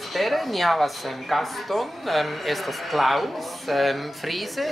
vestere ni havas um, gaston, um, estas Klaus um, Friese,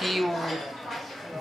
kiu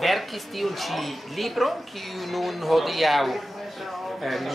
verkis tiun ĉi libron, kiu nun hodiaŭ um,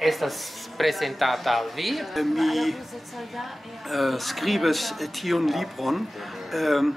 estas presentata al vi. Mi eh, uh, skribas tiun libron um,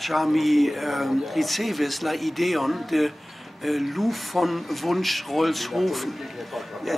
ĉar mi um, ricevis la ideon de uh, Lou von Wunsch Rolshofen.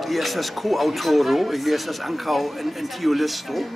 Li estas coautoro, li estas ankaŭ en, en tiu listo.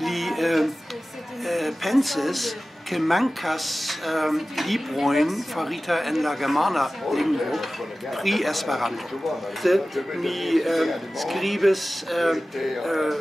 Li uh, uh, pensis che mancas um, libroin farita en la germana lingvo pri Esperanto. Mi uh, skribis uh, uh,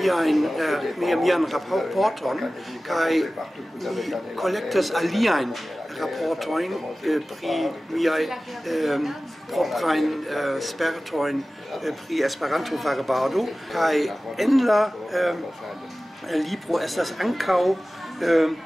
mian, uh, mian rapporton kai mi collectas aliain raportojn äh, pri MiAI miaj ähm, äh, spertoin spertojn pri Esperanto-varbado kai en la ähm, libro estas ankaŭ ähm,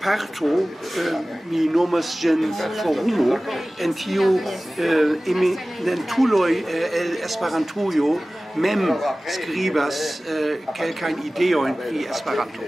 parto eh, mi nomas gen forumo en tiu eh, eminentuloi eh, el Esperantujo mem skribas eh, kelkajn ideojn pri Esperanto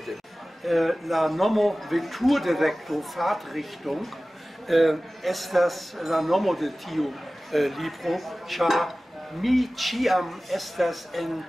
eh, la nomo veturdirecto fahrtrichtung äh, eh, estas la nomo de tiu eh, libro char mi ciam estas en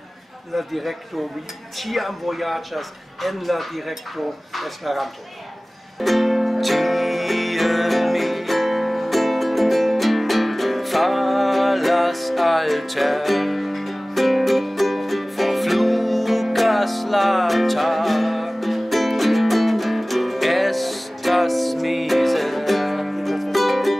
la directo mi ciam voyagas en la directo Esperanto.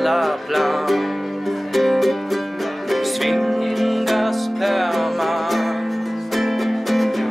Fiascas la plan Svingas per mar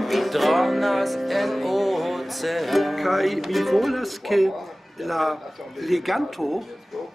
Mi dronas en ocean Kai mi volas ke la leganto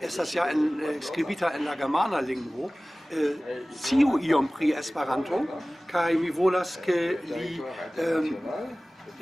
estas ja en eh, skribita en la germana lingvo eh, ciu iom pri Esperanto. Kai mi volas ke li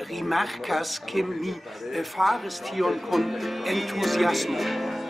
rimarkas ke mi faris tion kun entuziasmo